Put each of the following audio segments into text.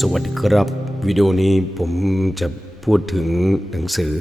สวัสดีครับวิดีโอนี้ผมจะพูดถึงหนังสือ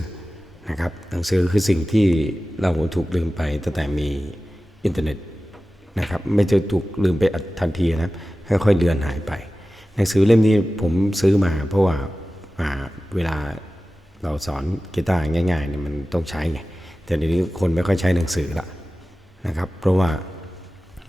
นะครับหนังสือคือสิ่งที่เราถูกลืมไปตั้งแต่มีอินเทอร์เน็ตนะครับไม่จะถูกลืมไปทันทีนะครับค่อยๆเลือนหายไป หนังสือเล่มนี้ผมซื้อมา เพราะว่าอ่าเวลาเราสอนกีตาร์ง่ายๆเนี่ยมันต้องใช้ไงแต่เดี๋ยวนี้คนไม่ค่อยใช้หนังสือละนะครับเพราะว่า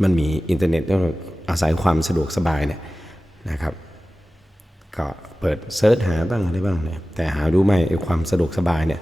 มันมีอินเทอร์เน็ตต้องอาศัยความสะดวกสบายเนี่ยนะครับ ก็เปิดเซิร์ชหาบ้างอะไรบ้างเนี่ยแต่หารู้ไหมไอ้ความสะดวกสบายเนี่ย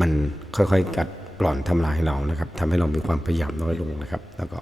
มันค่อยๆกัดกร่อนทำลายเรานะครับทำให้เรามีความพยายามน้อยลงนะครับ แล้วก็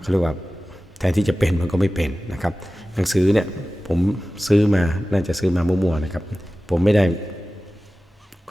เขาเรียกว่าแทนที่จะเป็นมันก็ไม่เป็นนะครับ หนังสือเนี่ยผมซื้อมาน่าจะซื้อมามั่วๆนะครับ ผมไม่ได้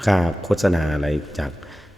ค่าโฆษณาอะไรจาก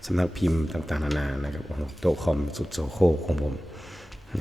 สำนักพิมพ์ต่างๆนานานะครับโอ้โหโตะคอมสุดโซโคของผม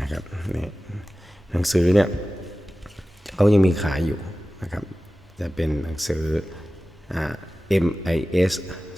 นะครับนี่หนังสือเนี่ยเขายังมีขายอยู่ นะครับจะเป็นหนังสืออ MIS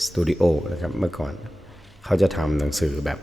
Studio นะครับเมื่อก่อนเขาจะทำหนังสือแบบ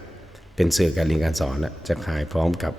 เป็นสื่อการเรียนการสอนนะจะขายพร้อมกับ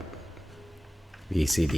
VCD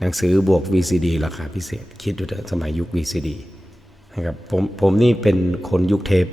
หนังสือบวก VCD ราคาพิเศษ คิดดูเถอะสมัยยุค VCD นะครับผมผมนี่เป็นคนยุคเทป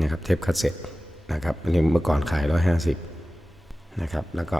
นะครับเทปคาสเซ็ตนะครับอันนี้เมื่อก่อนขาย 150นะครับแล้วก็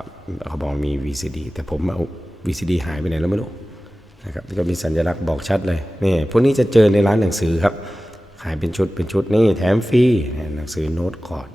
เขาบอกมี VCD แต่ผมเอา VCD หายไปไหนแล้วไม่รู้ นะครับก็มีสัญลักษณ์บอกชัดเลยนี่พวกนี้จะเจอในร้านหนังสือครับ ขายเป็นชุดเป็นชุดนี่แถมฟรีหนังสือโน้ตคอร์ด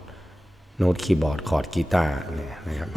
โน้ตคีย์บอร์ดคอร์ดกีตาร์เนี่ยนะครับ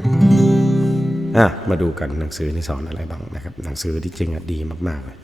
อะมาดูกันหนังสือนี่สอนอะไรบ้างนะครับ หนังสือที่จริงอะดีมากๆเลย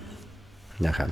นะครับ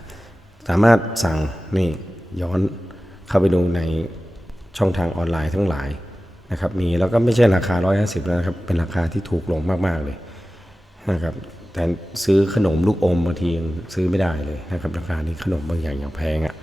สามารถสั่งนี่ย้อนเข้าไปดูในช่องทางออนไลน์ทั้งหลายนะครับมีแล้วก็ไม่ใช่ราคา 150แล้วนะครับเป็นราคาที่ถูกลงมากๆเลย นะครับแต่ซื้อขนมลูกอมบางทียังซื้อไม่ได้เลยนะครับราคานี้ขนมบางอย่างอย่างแพงอะ่ะ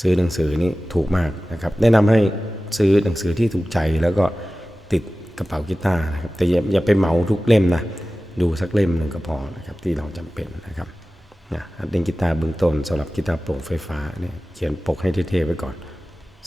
ซื้อหนังสือนี่ถูกมากนะครับแนะนำให้ซื้อหนังสือที่ถูกใจแล้วก็ติดกระเป๋ากีตาร์นะครับแต่อย่าอย่าไปเหมาทุกเล่มนะดูสักเล่มหนึ่งก็พอนะครับที่เราจำเป็นนะครับนะหัดเล่นกีตาร์เบื้องต้นสำหรับกีตาร์โปร่งไฟฟ้าเนี่ยเขียนปกให้เท่ๆไว้ก่อน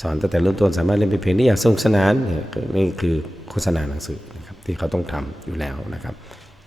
สอนตั้งแต่เริ่มต้นสามารถเล่นเป็นเพลงที่อยากสนุกสนานเนี่ยนี่คือโฆษณาหนังสือนะครับที่เขาต้องทำอยู่แล้วนะครับ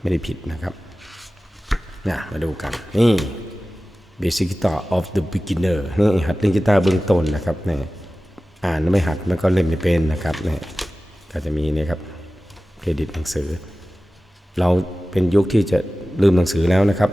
ไม่ได้ผิดนะครับนะมาดูกัน นี่ Basic Guitar of the Beginner นี่หัดเล่นกีตาร์เบื้องต้นนะครับนี่อ่านไม่หัดมันก็เล่นไม่เป็นนะครับนี่ก็จะมีนี่ครับเครดิตหนังสือ เราเป็นยุคที่จะลืมหนังสือแล้วนะครับ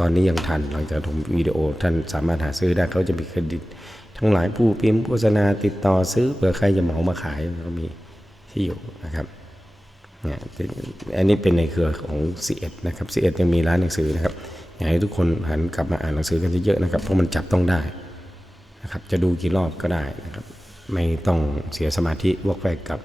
ตอนนี้ยังทันหลังจากทำวิดีโอท่านสามารถหาซื้อได้เขาจะมีเครดิต ทั้งหลายผู้พิมพ์โฆษณาติดต่อซื้อเผื่อใครจะเหมามาขายก็มีที่อยู่นะครับ เนี่ยอันนี้เป็นในเครือของ C1 นะครับ C1 ยังมีร้านหนังสือนะครับอยากให้ทุกคนหันกลับมาอ่านหนังสือกันเยอะๆนะครับเพราะมันจับต้องได้นะครับจะดูกี่รอบก็ได้นะครับไม่ต้องเสียสมาธิวอกแวกกับ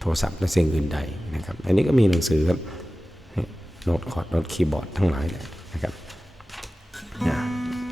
โทรศัพท์และสิ่งอื่นใดนะครับ อันนี้ก็มีหนังสือครับโน้ตคอร์ดโน้ตคีย์บอร์ดทั้งหลายเลยนะครับ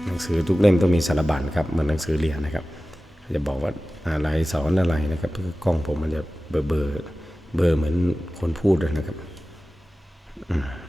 หนังสือทุกเล่มต้องมีสารบัญครับเหมือนหนังสือเรียนนะครับ จะบอกว่าอะไรสอนอะไรนะครับกล้องผมมันจะเบอร์เบอร์ เบอร์เหมือนคนพูดเลยนะครับ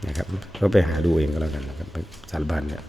นะครับ ก็ไปหาดูเองก็แล้วกันนะครับสารบัญเนี่ย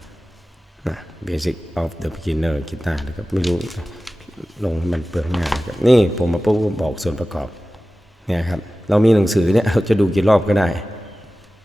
นะ basic of the beginner กีตาร์นะครับ ไม่รู้ลงให้มันเปลืองงานนะครับ นี่ผมมาปุ๊บบอกส่วนประกอบ เนี่ยครับ เรามีหนังสือเนี่ยเราจะดูกี่รอบก็ได้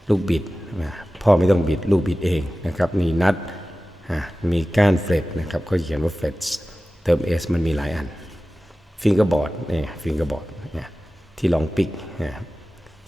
ลูกบิดนะพ่อไม่ต้องบิด ลูกบิดเองนะครับนี่นัดมีก้านเฟลดนะครับ ก็เขียนว่าเฟลดเติม S มันมีหลายอัน ฟิงเกอร์บอร์ดเนี่ยฟิงเกอร์บอร์ด ที่รองปิกนะครับ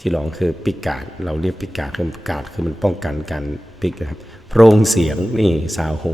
ที่รองคือปิกกาดเราเรียกปิกกาดคือกาดคือมันป้องกันการปิกนะครับโพรงเสียงนี่ซาวโฮ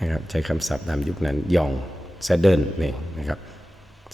นะครับใช้คำศัพท์ตามยุคนั้นยองแซเดิลนี่นะครับ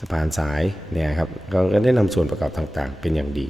สะพานสายเนี่ยครับก็ได้นำส่วนประกอบต่างๆ เป็นอย่างดี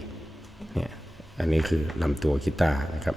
เนี่ยอันนี้คือลำตัวกีตาร์นะครับ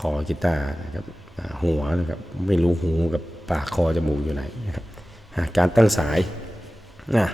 คอกีตาร์นะครับหัวนะครับไม่รู้หูกับปากคอจมูกอยู่ไหนนะครับการตั้งสายนะ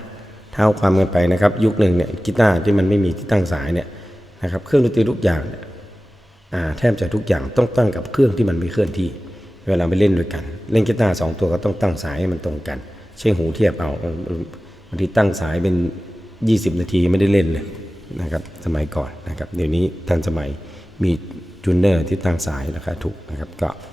เท่าความกันไปนะครับ ยุคหนึ่งเนี่ยกีตาร์ที่มันไม่มีที่ตั้งสายเนี่ยนะครับเครื่องดนตรีทุกอย่างเนี่ยแทบจะทุกอย่างต้องตั้งกับเครื่องที่มันไม่เคลื่อนที่ เวลาไปเล่นด้วยกัน เล่นกีตาร์สองตัวก็ต้องตั้งสายให้มันตรงกัน ใช้หูเทียบเอาบางทีตั้งสายเป็น 20 นาทีไม่ได้เล่นเลยนะครับสมัยก่อนนะครับเดี๋ยวนี้ทันสมัยมีจูเนอร์ที่ตั้งสายราคาถูกนะครับก็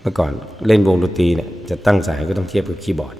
เมื่อก่อนเล่นวงดนตรีเนี่ยจะตั้งสายก็ต้องเทียบกับคีย์บอร์ด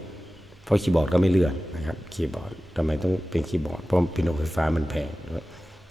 เพราะคีย์บอร์ดก็ไม่เลื่อนนะครับคีย์บอร์ดทำไมต้องเป็นคีย์บอร์ดเพราะเป็นโนไฟฟ้ามันแพง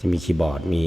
จะมีคีย์บอร์ดมี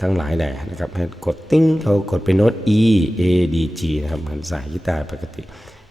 ทั้งหลายแหล่นะครับให้กดติ้งเขากดเป็นโน้ต E A D G นะครับเหมือนสายกีตาร์ปกติ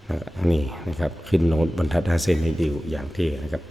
นะน,นี่นะครับขึ้นโน้ตบรรทัดห้าเส้นให้ดูอย่างเท่นะครับ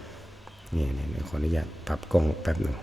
นี่นี่นขออนุญาตปรับกล้องแป๊บหนึ่ง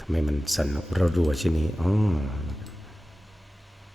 ทำไมมันสั่นรัวๆเช่นนี้อ๋อ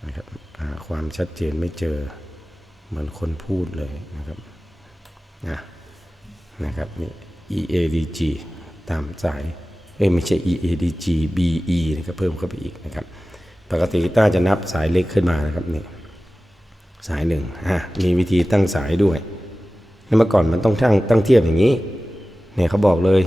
นะครับความชัดเจนไม่เจอเหมือนคนพูดเลยนะครับ นะนะครับนี่ E A D G ตามสายเอ้ไม่ใช่ E A D G B E นะครับเพิ่มเข้าไปอีกนะครับ ปกติกีตาร์จะนับสายเล็กขึ้นมานะครับนี่สายหนึ่งฮะมีวิธีตั้งสายด้วยแล้วเมื่อก่อนมันต้องตั้งตั้งเทียบอย่างนี้เนี่ยเขาบอกเลย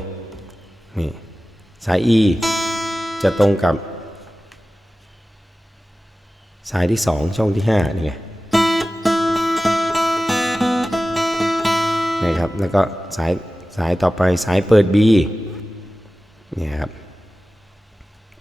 นี่สาย E จะตรงกับ สายที่สองช่องที่ห้านี่ไง นะครับ แล้วก็สายสายต่อไปสายเปิด B เนี่ยครับ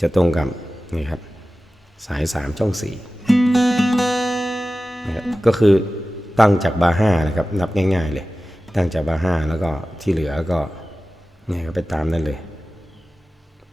จะตรงกับนี่ครับ สาย 3 ช่อง4นะครับก็คือตั้งจากบาร์ห้านะครับ นับง่าย ๆ เลย ตั้งจากบาร์ห้าแล้วก็ที่เหลือก็เนี่ยก็ไปตามนั่นเลย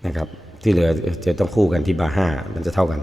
นะครับที่เหลือจะต้องคู่กันที่บาร์ห้ามันจะเท่ากัน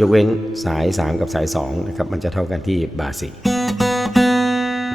ยกเว้นสาย 3 กับสาย2นะครับมันจะเท่ากันที่บาร์สี่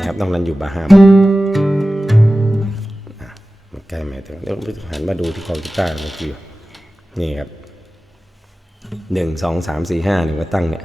นะครับต้องนั้นอยู่บาร์ห้ามันใกล้ไหมถึงแล้วหันมาดูที่คอมพิวเตอร์เมื่อกี้นี่ครับหนึ่งสองสามสี่ห้าหนึ่งก็ตั้งเนี่ย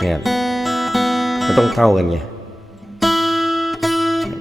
เนี่ยครับมันต้องเท่ากันไง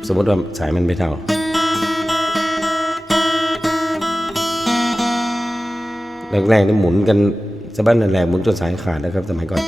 สมมติว่าสายมันไม่เท่าแรกๆนี่หมุนกันสะบั้นแรงหมุนจนสายขาดนะครับสมัยก่อน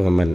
ถึงว่ามัน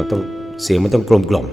มันต้องเสียงมันต้องกลมกล่อม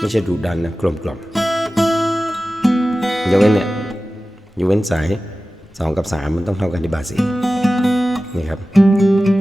ไม่ใช่ดุดันนะกลมกล่อมยกเว้นเนี่ยยกเว้นสายสองกับสามมันต้องเท่ากันที่บาสีนี่ครับ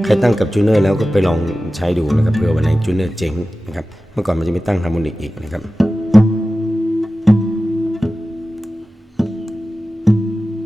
ใครตั้งกับจูเนอร์แล้วก็ไปลองใช้ดูนะครับเผื่อวันไหนจูเนอร์เจ๋งนะครับเมื่อก่อนมันจะมีตั้งฮาร์โมนิกอีกนะครับ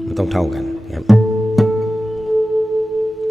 มันต้องเท่ากันนะครับ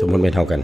สมมติไม่เท่ากัน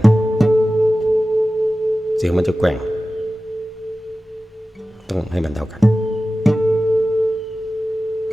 เสียงมันจะแกว่ง ต้องให้มันเท่ากัน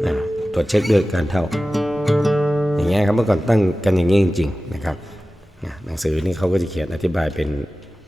นะตรวจเช็คด้วยการเท่า อย่างเงี้ยครับเมื่อก่อนตั้งกันอย่างนี้จริง ๆ นะครับนะหนังสือนี่เขาก็จะเขียนอธิบายเป็น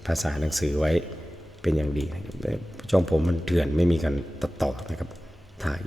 ภาษาหนังสือไว้เป็นอย่างดีนะครับช่องผมมันเถื่อนไม่มีการตัดต่อนะครับ ถ่าย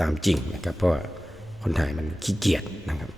ตามจริงนะครับ เพราะว่าคนถ่ายมันขี้เกียจนะครับ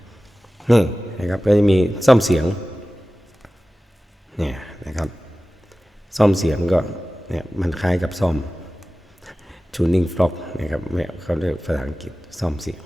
นี่นะครับก็จะมีซ่อมเสียง เนี่ยนะครับ ซ่อมเสียงก็เนี่ยมันคล้ายกับซ่อม tuning fork นะครับไม่เขาเรียกภาษาอังกฤษซ่อมเสียง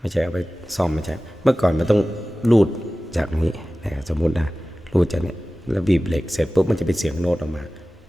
ไม่ใช่เอาไปซ่อมไม่ใช่ เมื่อก่อนมันต้องรูดจากนี้นะครับสมมตินะรูดจากนี้แล้วบีบเหล็กเสร็จปุ๊บมันจะเป็นเสียงโน้ตออกมา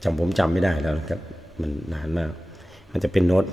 จำผมจำไม่ได้แล้วนะครับมันนานมาก มันจะเป็นโน้ต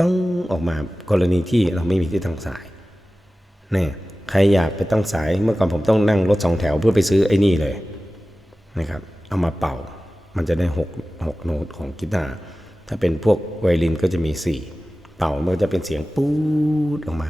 ต้องออกมากรณีที่เราไม่มีที่ตั้งสายเนี่ยใครอยากไปตั้งสายเมื่อก่อนผมต้องนั่งรถสองแถวเพื่อไปซื้อไอ้นี่เลย นะครับเอามาเป่ามันจะได้หกหกโน้ตของกีตาร์ถ้าเป็นพวกไวลินก็จะมีสี่เป่ามันจะเป็นเสียงปู๊ดออกมา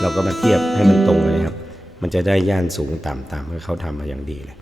เราก็มาเทียบให้มันตรงเลยครับ มันจะได้ย่านสูงต่ำตามที่เขาทำมาอย่างดีเลย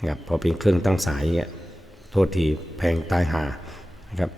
นะครับพอเป็นเครื่องตั้งสายย่างเงี้ยโทษทีแพงตายหานะครับ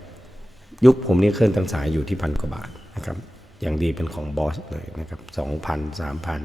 ยุคผมนี่เครื่องตั้งสายอยู่ที่พันกว่าบาทนะครับอย่างดีเป็นของบอสเลยนะครับสองพันสามพัน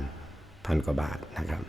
พันกว่าบาทนะครับ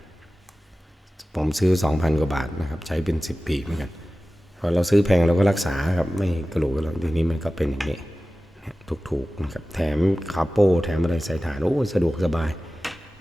ผมซื้อ 2,000 กว่าบาทนะครับ ใช้เป็น 10 ปีเหมือนกันพอเราซื้อแพงเราก็รักษาครับ ไม่กระโหลกกระโหลกทีนี้มันก็เป็นอย่างนี้ถูกๆนะครับ แถมคาโปแถมอะไรใส่ฐานโอ้สะดวกสบาย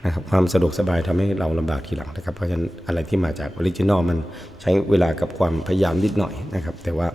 นะครับความสะดวกสบายทำให้เราลำบากทีหลังนะครับ เพราะฉะนั้นอะไรที่มาจากออริจินอลมันใช้เวลากับความพยายามนิดหน่อยนะครับ แต่ว่า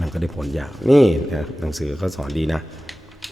มันก็ได้ผลยาวนี่นะหนังสือเขาสอนดีนะ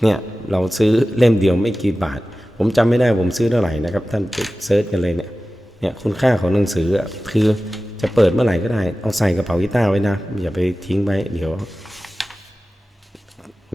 เนี่ยเราซื้อเล่มเดียวไม่กี่บาท ผมจำไม่ได้ผมซื้อเท่าไหร่นะครับ ท่านไปเซิร์ชกันเลยเนี่ย เนี่ยคุณค่าของหนังสือคือจะเปิดเมื่อไหร่ก็ได้ เอาใส่กระเป๋ากีตาร์ไว้นะ อย่าไปทิ้งไว้ เดี๋ยว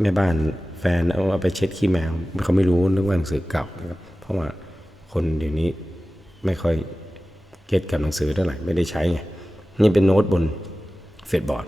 แม่บ้านแฟนเอาเอาไปเช็ดขี้แมวเขาไม่รู้นึกว่าหนังสือเก่านะครับเพราะว่าคนเดี๋ยวนี้ไม่ค่อยเก็ตกับหนังสือเท่าไหร่ไม่ได้ใช้ไงนี่เป็นโน้ตบนเฟดบอร์ด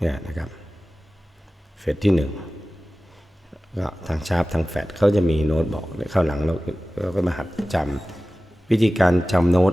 เนี่ยนะครับเฟดที่หนึ่งก็ทางชาร์ปทางแฟดเขาจะมีโน้ตบอกเข้าหลังเราเราก็มาหัดจำ วิธีการจำโน้ต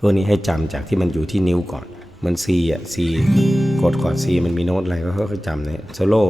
พวกนี้ให้จำจากที่มันอยู่ที่นิ้วก่อน เหมัน C อะ C กดคอร์ด C มันมีโน้ตอะไรก็ค่อยๆจำเนี่ยโซโล่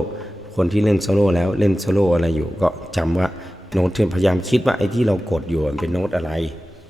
คนที่เล่นโซโล่แล้วเล่นโซโล่อะไรอยู่ก็จำว่าโน้ตที่พยายามคิดว่าไอ้ที่เรากดอยู่มันเป็นโน้ตอะไร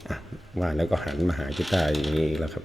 อะว่าแล้วก็หันมาหากีตาร์อย่างนี้แล้วครับ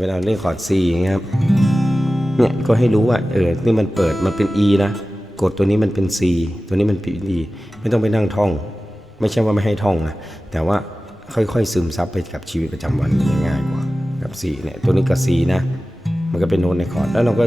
เวลาเล่นคอร์ด C อย่างเงี้ยครับเนี่ยก็ให้รู้ว่าเออนี่มันเปิดมันเป็น E นะกดตัวนี้มันเป็น C ตัวนี้มันเป็น E ไม่ต้องไปนั่งท่อง ไม่ใช่ว่าไม่ให้ท่องนะแต่ว่า ค่อยๆ ซึมซับไปกับชีวิตประจำวันง่ายกว่า กับ C เนี่ยตัวนี้กับ C นะ มันก็เป็นโน้ตในคอร์ดแล้วเราก็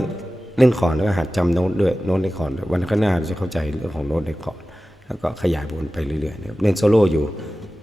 เล่นคอร์ดแล้วก็หัดจำโน้ตด้วยโน้ตในคอร์ดวันข้างหน้าเราจะเข้าใจเรื่องของโน้ตในคอร์ดแล้วก็ขยายวนไปเรื่อยๆนะครับเล่นโซโล่อยู่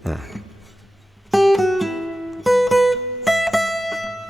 อ่า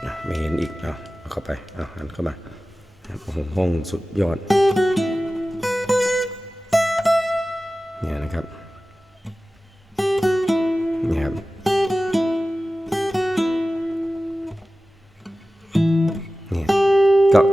อะไม่เห็นอีกเอาเอาเข้าไปเอาหันเข้ามาโอ้โหห้องสุดยอดเนี่ยนะครับ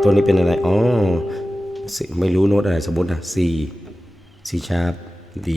ตัวนี้เป็นอะไร อ๋อ ไม่รู้โน้ตอะไรสมมตินะ C C sharp D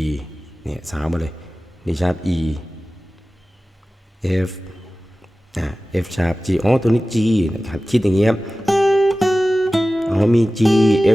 เนี่ยสามมาเลย D sharp E F อ่า F sharp G อ๋อ ตัวนี้ G นะครับคิดอย่างเงี้ยครับ อ๋อ มี G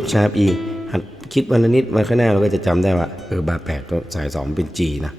F sharp E หัดคิดวันละนิดวันข้างหน้าเราก็จะจำได้ว่า เออบาแปลกตัวสายสองเป็น G นะ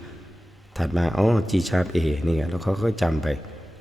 ถัดมา อ๋อ G sharp A นี่ไงเราค่อยๆจำไป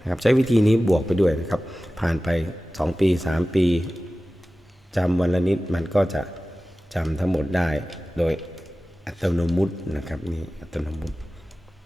นะครับใช้วิธีนี้บวกไปด้วยนะครับ ผ่านไป 2 ปี 3 ปี จำวันละนิดมันก็จะจำทั้งหมดได้โดยอัตโนมัตินะครับนี่อัตโนมัติ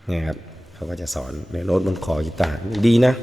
นี่ครับเขาก็จะสอนในโน้ตบนคอกีตาร์ดีนะ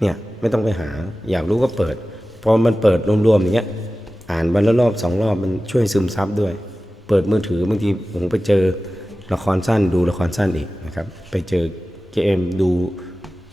เนี่ยไม่ต้องไปหาอยากรู้ก็เปิดพอมันเปิดรวมๆอย่างเงี้ยอ่านวันละรอบสองรอบมันช่วยซึมซับด้วย เปิดมือถือบางทีผมไปเจอละครสั้นดูละครสั้นอีกนะครับไปเจอเกมดู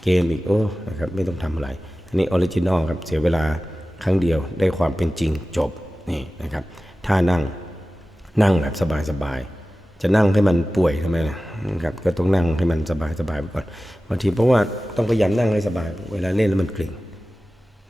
เกมอีกโอ้นะครับไม่ต้องทำอะไรอันนี้ออริจินอลครับเสียเวลา ครั้งเดียวได้ความเป็นจริงจบนี่นะครับถ้านั่งนั่งแบบสบายๆจะนั่งให้มันป่วยทำไมนะครับ ก็ต้องนั่งให้มันสบายๆไปก่อนบางทีเพราะว่าต้องพยายามนั่งให้สบาย เวลาเล่นแล้วมันเกร็ง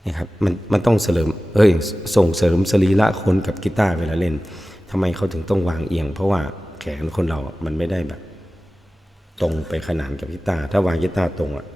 นะครับมันมันต้องเสริมเอ้ยส่งเสริมสรีระคนกับกีตาร์เวลาเล่นทำไมเขาถึงต้องวางเอียง เพราะว่าแขนคนเรา มันไม่ได้แบบ ตรงไปขนานกับกีตาร์ถ้าวางกีตาร์ตรงอะ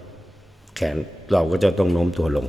แขนเราก็จะต้องโน้มตัวลง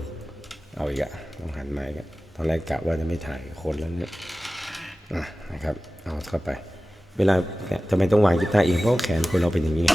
เอาอีกอะต้องหันไม้กันตอนแรกกะว่าจะไม่ถ่ายคนแล้วเนี่ยะนะครับ เอาเข้าไป เวลาเนี่ยทำไมต้องวางกีตาร์เอียงเพราะแขนคนเราเป็นอย่างนี้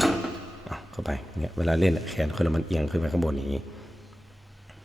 เอาเข้าไปเนี่ยเวลาเล่นแขนคนเรามันเอียงขึ้นไปข้างบนอย่างนี้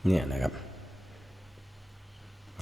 เนี่ยนะครับ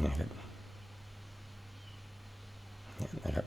นะครับเนี่ยนะครับ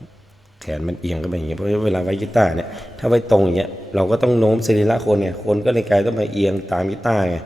แขนมันเอียงก็ไปอย่างเงี้เพราะเวลาไว้กีตาร์เนี่ยถ้าไว้ตรงอย่างเงี้ยเราก็ต้องโน้มสรีระคนเนี่ยคนก็เลยกลายต้องมาเอียงตามกีตาร์ไง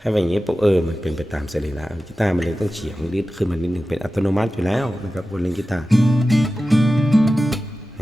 ถ้าเป็นอย่างงี้ปุ๊บเออมันเป็นไปตามสรีระกีตาร์มันเลยต้องเฉียงนิดขึ้นมานิดหนึ่งเป็นอัตโนมัติอยู่แล้วนะครับคนเล่นกีตาร์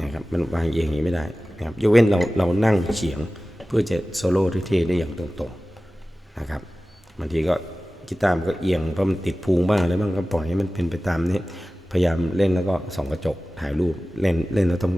นะครับมันวางเอียงอย่างนี้ไม่ได้นะครับยกเว้นเราเรานั่งเฉียงเพื่อจะโซโล่เท่ๆได้อย่างตรงๆนะครับบางทีก็กีตาร์มันก็เอียงเพราะมันติดพุงบ้างอะไรบ้างก็ปล่อยให้มันเป็นไปตามนี้พยายามเล่นแล้วก็ส่องกระจกถ่ายรูปเล่นเล่นแล้วต้อง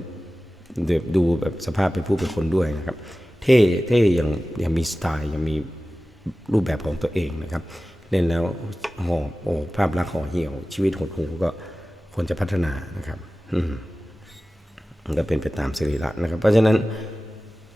เดี๋ยวดูแบบสภาพเป็นผู้เป็นคนด้วยนะครับ เท่เท่ยังยังมีสไตล์ยังมี รูปแบบของตัวเองนะครับ เล่นแล้วห่อโอ้ภาพลักษณ์ห่อเหี่ยว ชีวิตหดหูก็ควรจะพัฒนานะครับ อืมันก็เป็นไปตามสรีระนะครับ เพราะฉะนั้น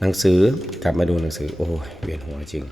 หนังสือกลับมาดูหนังสือ โอ้ยเวียนหัวจริง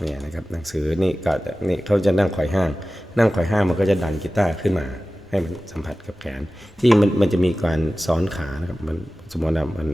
เนี่ยนะครับหนังสือนี่ก็นี่เขาจะนั่งไขว่ห้าง นั่งไขว่ห้างมันก็จะดันกีตาร์ขึ้นมา ให้มันสัมผัสกับแขน ที่มันมันจะมีการซ้อนขานะครับมันสมมติว่ามัน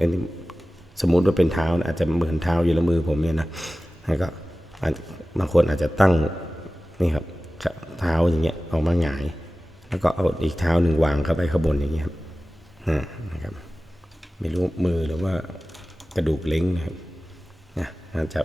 อันนี้สมมติว่าเป็นเท้านะอาจจะเหมือนเท้าอยู่ละมือผมเนี่ยนะ แล้วก็บางคนอาจจะตั้งนี่ครับเท้าอย่างเงี้ยออกมาหงาย แล้วก็เอาอีกเท้าหนึ่งวางเข้าไปข้างบนอย่างเงี้ยครับอ่านะครับ ไม่รู้มือหรือว่ากระดูกเล้งนะครับนะอาจจะ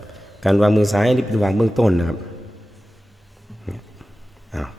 การวางมือซ้ายนี่เป็นวางเบื้องต้นนะครับเนี่ยอ้าว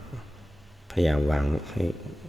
พยายามวางให้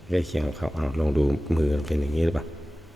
ใกล้เคียงกับเขาเอาลองดูมือเป็นอย่างนี้หรือเปล่า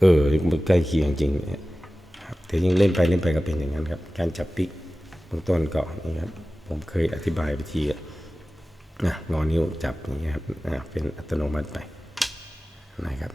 เออใกล้เคียงจริงเนี่ยครับแต่ยิ่งเล่นไปเล่นไปก็เป็นอย่างนั้นครับ การจับปิก เบื้องต้นก็นี่ครับผมเคยอธิบายไปทีนะงอนิ้วจับอย่างเงี้ยครับเป็นอัตโนมัติไปนะครับ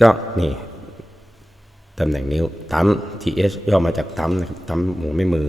ก็นี่ตำแหน่งนิ้วตั้ม th ย่อมาจากตั้มนะครับตั้มหมูไม่มือ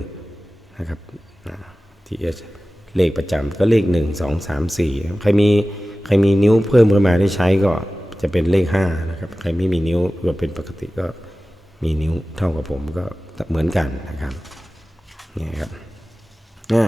นะครับ th เลขประจำก็เลขหนึ่งสองสามสี่ใครมีใครมีนิ้วเพิ่มขึ้นมาได้ใช้ก็จะเป็นเลขห้านะครับ ใครไม่มีนิ้วก็เป็นปกติก็มีนิ้วเท่ากับผมก็เหมือนกันนะครับ นี่ครับอ่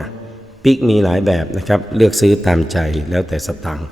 ปิกมีหลายแบบนะครับ เลือกซื้อตามใจแล้วแต่สตังค์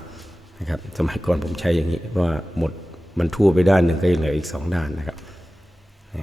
นะครับ สมัยก่อนผมใช้อย่างนี้ว่าหมดมันทั่วไปด้านหนึ่งก็ยังเหลืออีกสองด้านนะครับ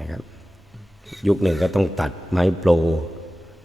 นะครับ ยุคหนึ่งก็ต้องตัดไม้โปร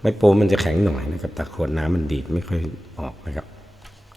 ไม้โปรมันจะแข็งหน่อยนะครับตัดขวดน้ำมันดีดไม่ค่อยออกนะครับ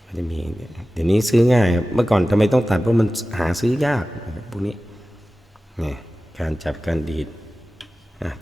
ก็จะมีเดี๋ยวนี้ซื้อง่ายเมื่อก่อนทำไมต้องตัดเพราะมันหาซื้อยากนะครับพวกนี้นี่การจับการดีด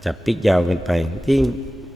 จับปิกยาวกันไปที่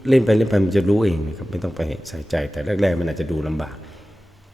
เล่นไปเล่นไปมันจะรู้เองครับไม่ต้องไปใส่ใจ แต่แรกๆมันอาจจะดูลำบาก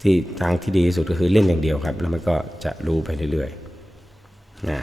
ที่ทางที่ดีที่สุดก็คือเล่นอย่างเดียวครับ แล้วมันก็จะรู้ไปเรื่อยๆนะ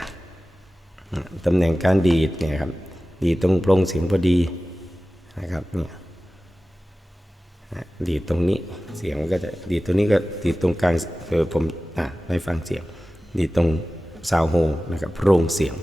ตำแหน่งการดีดเนี่ยครับดีดตรงโปร่งเสียงพอดีนะครับเนี่ยดีดตรงนี้เสียงมันก็จะดีดตรงนี้ก็ดีดตรงกลางเออผมอะได้ฟังเสียง ดีดตรงซาวโฮนะครับโปร่งเสียง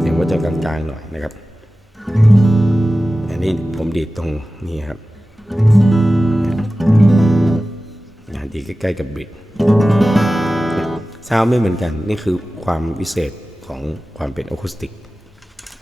เสียงก็จะกลางๆหน่อยนะครับ นนี้ผมดีดตรงนี้ครับดีใกล้ๆกับบิดซาวไม่เหมือนกัน นี่คือความวิเศษของความเป็นอะคูสติก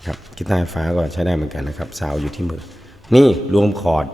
ครับกีตาร์ฟ้าก็ใช้ได้เหมือนกันนะครับซาวอยู่ที่มือ นี่รวมคอร์ด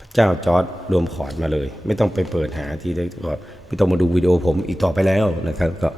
พระเจ้าจอร์ดรวมคอร์ดมาเลย ไม่ต้องไปเปิดหาที่ได้ก็ไม่ต้องมาดูวิดีโอผมอีกต่อไปแล้วนะครับ ก็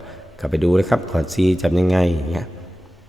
กลับไปดูนะครับคอร์ดซีจำยังไงเงี้ย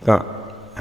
ก็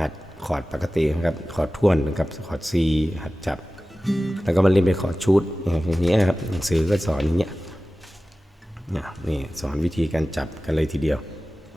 หัด คอร์ดปกตินะครับคอร์ดท่วนนะครับคอร์ดซีหัดจับ แล้วก็มาเล่นเป็นคอร์ดชุดอย่างเงี้ยครับหนังสือก็สอนอย่างเงี้ยนี่สอนวิธีการจับกันเลยทีเดียว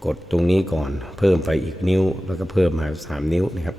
กดตรงนี้ก่อนเพิ่มไปอีกนิ้ว แล้วก็เพิ่มมา3นิ้วนะครับ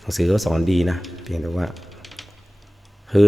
หนังสือก็สอนดีนะเพียงแต่ว่าคือ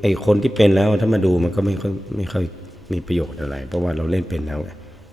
ไอคนที่เป็นแล้วถ้ามาดูมันก็ไม่ค่อยไม่ค่อยมีประโยชน์อะไร เพราะว่าเราเล่นเป็นแล้ว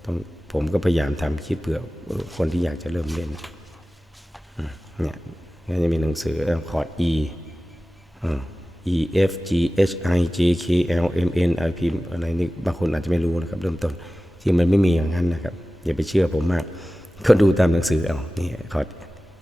ต้องผมก็พยายามทำคิดเผื่อคนที่อยากจะเริ่มเล่นอ เนี่ยก็จะมีหนังสือคอร์ด E อ่า E F G H I J K L M N I P อะไรนี่บางคนอาจจะไม่รู้นะครับเริ่มต้นที่มันไม่มีอย่างนั้นนะครับ อย่าไปเชื่อผมมาก ก็ดูตามหนังสือเอานี่คอร์ด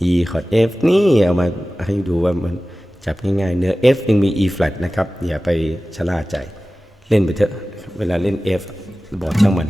E คอร์ด F นี่เอามาให้ดูว่ามันจับง่ายๆเนื้อ F ยังมี E flat นะครับ อย่าไปชะล่าใจ เล่นไปเถอะ เวลาเล่น F บอกช่างมัน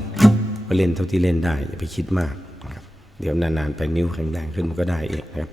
ก็เล่นเท่าที่เล่นได้ อย่าไปคิดมากนะครับเดี๋ยวนานๆไปนิ้วแข็งแรงขึ้นมันก็ได้เองนะครับ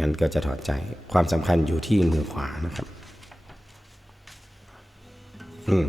งั้นก็จะถอดใจความสำคัญอยู่ที่มือขวานะครับ อืม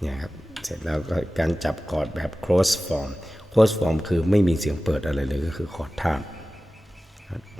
เนี่ยครับ เสร็จแล้วก็การจับคอร์ดแบบ close form close form คือไม่มีเสียงเปิดอะไรเลยก็คือคอร์ดทาบ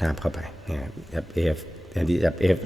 ทาบเข้าไปเนี่ยครับจับ F แทนที่จับ F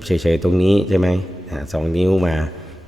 F เฉยๆตรงนี้ใช่ไหมอ่าสองนิ้วมา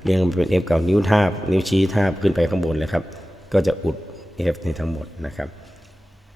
เรียงเป็น F เก่านิ้วทาบ นิ้วชี้ทาบขึ้นไปข้างบนเลยครับ ก็จะอุด F ในทั้งหมดนะครับ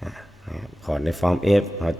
อ่าคอร์ดในฟอร์ม F เรา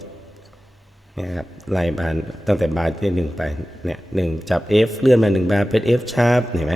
นี่ยครับไล่บาตั้งแต่บาร์ที่หนึ่งไปเนี่ยหนึ่งจับ F เลื่อนมาหนึ่งบาร์เป็น F sharp เห็นไหม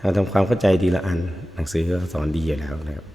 เราทำความเข้าใจทีละอันหนังสือก็สอนดีอยู่แล้วนะครับ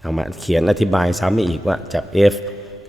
เอามาเขียนอธิบายซ้ำอีกว่าจับ F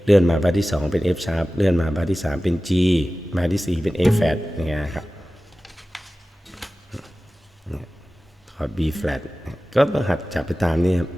เลื่อนมาบาร์ที่ 2 เป็น F sharp เลื่อนมาบาร์ที่ 3 เป็น G บาร์ที่ 4 เป็น A flat อย่างเงี้ยครับคอร์ด B flat ก็ต้องหัดจับไปตามนี่ครับ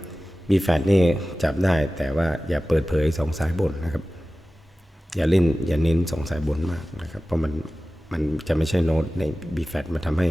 B flat นี่จับได้แต่ว่าอย่าเปิดเผยสองสายบนนะครับ อย่าเล่นอย่าเน้นสองสายบนมากนะครับ เพราะมันมันจะไม่ใช่โน้ตใน B flat มันทำให้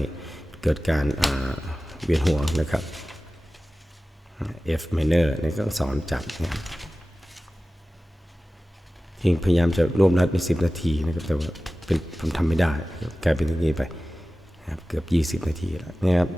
เกิดการาเวียนหัวนะครับ F minor นี่ก็สอนจับเนี่ยจริงพยายามจะรวบรัดใน 10 นาทีนะครับ แต่ว่าเป็นผมทำไม่ได้ กลายเป็นอย่างนี้ไปนะครับเกือบ 20 นาทีแล้วนะครับ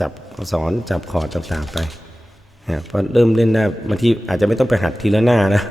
จับสอนจับคอร์ดต่างๆไปนะพอเริ่มเล่นได้บางทีอาจจะไม่ต้องไปหัดทีละหน้านะ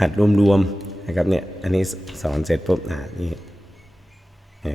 หัดรวมๆ นะครับเนี่ยอันนี้สอนเสร็จปุ๊บอ่านี่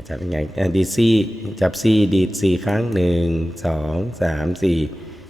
จับยังไงดีซีจับซีดีดสี่ครั้งหนึ่งสองสามสี่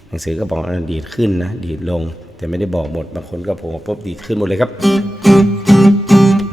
หนังสือก็บอกว่าดีดขึ้นนะดีดลง แต่ไม่ได้บอกหมดบางคนก็โผล่มปุ๊บดีดขึ้นหมดเลยครับ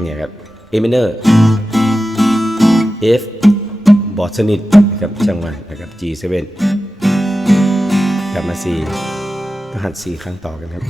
เนี่ยครับ A minor F บอดสนิทนะครับช่างมันนะครับ G7 กลับมา C ก็หัด 4 ครั้งต่อกันครับ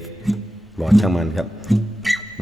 F บอร์ดช่างมันครับ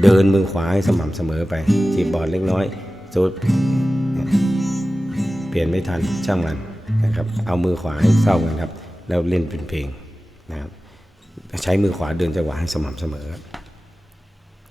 เดินมือขวาให้สม่ำเสมอไปจีบบอร์ดเล็กน้อยสุดเปลี่ยนไม่ทันช่างมันนะครับ เอามือขวาให้เศร้ากันครับ แล้วเล่นเป็นเพลงนะครับใช้มือขวาเดินจังหวะให้สม่ำเสมอ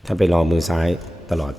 ถ้าไปรอมือซ้ายตลอด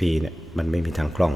ปีเนี่ยมันไม่มีทางคล่อง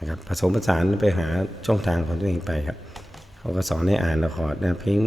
นะครับผสมผสานไปหาช่องทางของตัวเองไปครับ เขาก็สอนให้อ่านละครนะเพลง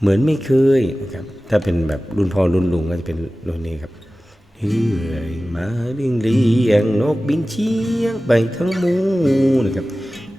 เหมือนไม่เคยนะครับ ถ้าเป็นแบบรุ่นพ่อรุ่นลุงก็จะเป็นรุ่นนี้ครับเฮ้ยมาเรียงเรียงนกบินเชียงไปทั้งหมูนะครับ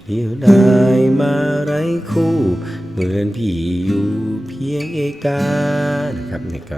เดียวได้มาไรคู่ เหมือนพี่อยู่เพียงเอกานะครับนี่ก็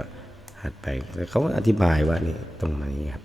หัดไปแล้วเขาอธิบายว่านี่ตรงนี้ครับ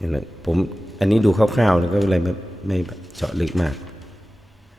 นี่แหละผมอันนี้ดูคร่าวๆแล้วก็เลยไม่ไม่เจาะลึกมาก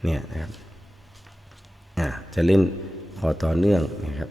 เนี่ยนะครับอ่าจะเล่น อต่อเนื่องนะครับ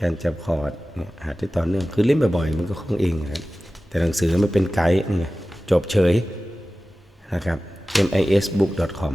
การจับคอร์ดเนี่ยหาได้ต่อเนื่องคือเล่นบ่อยๆมันก็คงเองนะครับแต่หนังสือมันเป็นไกด์นี่ไงจบเฉยนะครับ misbook.com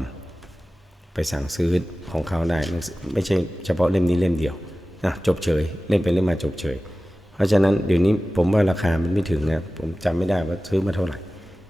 ไปสั่งซื้อของเขาได้หนังสือไม่ใช่เฉพาะเล่มนี้เล่มเดียวนะจบเฉยเล่นไปเล่นมาจบเฉย เพราะฉะนั้นเดี๋ยวนี้ผมว่าราคามันไม่ถึงนะผมจำไม่ได้ว่าซื้อมาเท่าไหร่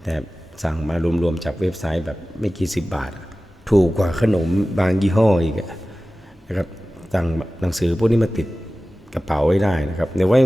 แต่สั่งมารวมๆจากเว็บไซต์แบบไม่กี่สิบบาท ถูกกว่าขนมบางยี่ห้ออีกนะครับ สั่งหนังสือพวกนี้มาติดกระเป๋าไว้ได้นะครับเดี๋ยวไว้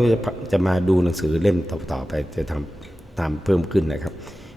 จะมาดูหนังสือเล่มต่อๆไปจะทำตามเพิ่มขึ้นนะครับ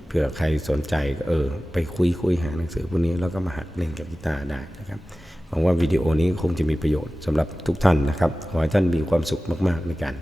เผื่อใครสนใจเออ ไปคุยคุยหาหนังสือพวกนี้แล้วก็มาหัดเล่นกับกีตาร์ได้นะครับหวังว่าวิดีโอนี้คงจะมีประโยชน์สำหรับทุกท่านนะครับขอให้ท่านมีความสุขมากๆในการ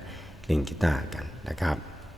เล่นกีตาร์กันนะครับ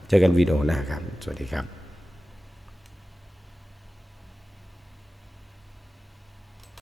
เจอกันวิดีโอหน้าครับ สวัสดีครับ